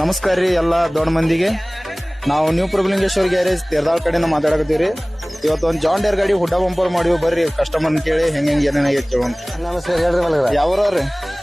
ನಮಸ್ಕಾರ ರೀ ಎಲ್ಲ ದೊಡ್ಡ ಮಂದಿಗೆ. ನಾವು ನ್ಯೂ ಪ್ರಭುಲಿಂಗೇಶ್ವರ್ ಗ್ಯಾರೇಜ್ ತೆರ್ದಾಳ್ ಕಡೆಯಿಂದ ಮಾತಾಡಕತ್ತೀವಿ ಇವತ್ತು ಒಂದು ಜಾನ್ ಡೇರ್ ಗಾಡಿ ಹುಡ್ಡ ಬಂಪರ್ ಮಾಡಿವಿ ಬರ್ರಿ ಕಸ್ಟಮರ್ ಕೇಳಿ ಹೆಂಗೆ ಹೆಂಗೆ ಏನೇನಾಗೈತೆ ಕೇಳೋಣ. ನಮಸ್ಕಾರ ಹೇಳ್ರಿ ಮಲಗ ಯಾವ್ರಿ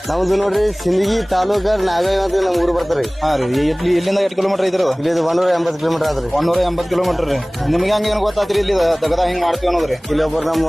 ನಮ್ದು ನೋಡ್ರಿ ಸಿಂದಗಿ ತಾಲೂಕ ನಾಗಾವಿ ಅಂತ ನಮ್ಮ ಊರು ಬರ್ತಾರಿ ಹಾಂ ರೀ ಇಲ್ಲಿ ಇಲ್ಲಿಂದ ಎಷ್ಟು ಕಿಲೋಮೀಟರ್ ಅದು? ಇಲ್ಲಿ ಒಂದೂರ ಎಂಬತ್ತು ಕಿಲೋಮೀಟರ್ ಆದ್ರಿ ಒಂದೂರ ಎಂಬತ್ತು ಕಿಲೋಮೀಟರ್ ರೀ. ನಿಮ್ಗೆ ಹೆಂಗೆ ಏನು ಗೊತ್ತಾತ್ರಿ ಇಲ್ಲಿ ದಗದ ಹಿಂಗೆ ಮಾಡ್ತೀವಿ ಅನ್ನೋದ್ರಿ? ಇಲ್ಲಿ ಒಬ್ಬರು ನಮ್ಮ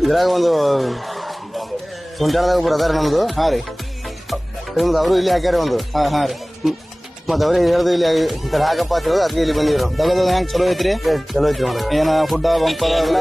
ಇದ್ರಾಗ ಒಂದು ಸುಂಟಾಳದಾಗ ಒಬ್ರು ಅದಾರ ನಮ್ದು. ಹಾ ರೀ. ನಿಮ್ದು ಅವರು ಇಲ್ಲಿ ಹಾಕ್ಯಾರ ಒಂದು. ಹಾ ಹಾ ರೀ. ಮತ್ತೆ ಅವ್ರಿಗೆ ಹೇಳ್ದು ಇಲ್ಲಿ ಈ ಹಾಕಪ್ಪ ಅಂತ ಹೇಳೋದು ಅದಕ್ಕೆ ಇಲ್ಲಿ ಬಂದಿರೋ ದಗದ ಹೆಂಗ್ ಚಲೋ ಐತ್ರಿ? ಚಲೋ ಐತ್ರಿ ಮೇಡಮ್ ಏನ ಹುಡ್ಡ ಬಂಪರ್ ಎಲ್ಲ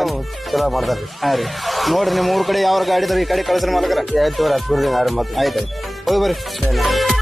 ಚಲೋ ಮಾಡ್ತಾರ್ರಿ ಹಾಂ ರೀ. ನೋಡ್ರಿ ನಿಮ್ಮ ಊರ್ ಕಡೆ ಯಾವ ಗಾಡಿ ಈ ಕಡೆ ಕಳಿಸ್ರಿ ಮಾಲಕರ. ಆಯ್ತು ಅವ್ರ ಹತ್ತು ಆರು ಮತ್ತೆ. ಆಯ್ತು ಆಯ್ತು. ಹೋಗಿ ಬರ್ರಿ.